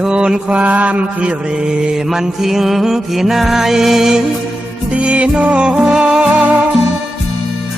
โยนความขี้เหรมันทิ้งที่ไหนดีโน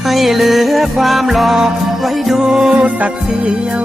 ให้เหลือความหลอกูตักเสียว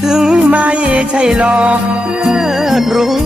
ถึงไม่ใช่หลอกเลิศรู้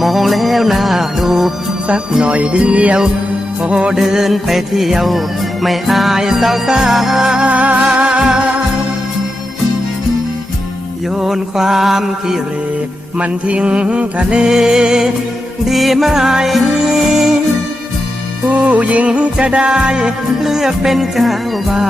มองแล้วน่าดูสักหน่อยเดียว พอเดินไปเที่ยว ไม่อายสาวสาวโยนความขี้เรมันทิ้งทะเล ดีไหม ผู้หญิงจะได้เลือกเป็นเจ้าบ่า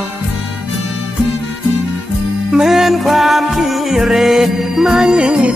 วเหมือนความขี้เรไม่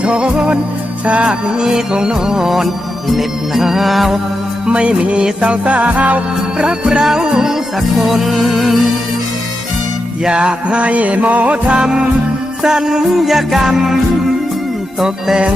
ทน ชาตินี้คงนอนเหน็บหนาว ไม่มีสาวสาวรักเราสักคน อยากให้หมอทำสัญญกรรมตกแต่ง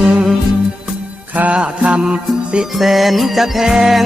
ค่าทำสิแสนจะแพง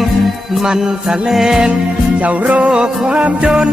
มันแสลง เจ้าโรคความจน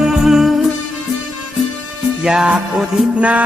อยากอุทิศหน้า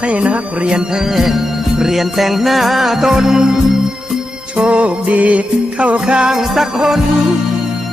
ให้นักเรียนแพทย์เรียนแต่งหน้าตน โชคดีเข้าข้างสักคน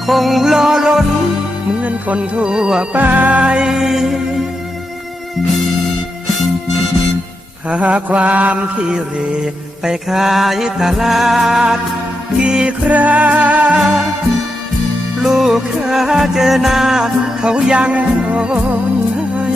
คงรอล้นเหมือนคนทั่วไป พาความขี้เรไปขายตลาดกี่คราลูกค้าเจอหน้าเขายังโอนให้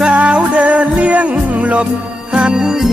สาวเดินเลี้ยงหลบหันเห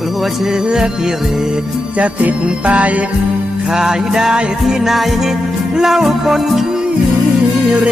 กลัวเชื้อกิเลสจะติดไป ขายได้ที่ไหน เล่าคนขี้เร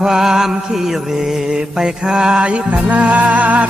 ความขี้เรไปขายตลาด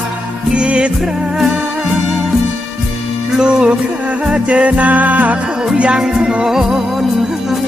กี่ครั้งลูกค้าเจอหน้าเขายังทนให้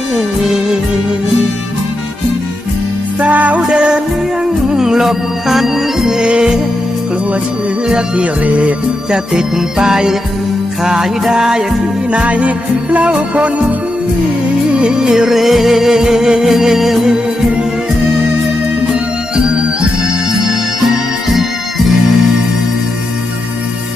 สาวเดินเลี้ยงหลบหันเหกลัวเชื้อขี้เรจะติดไป ขายได้ที่ไหนเล่าคนขี้เร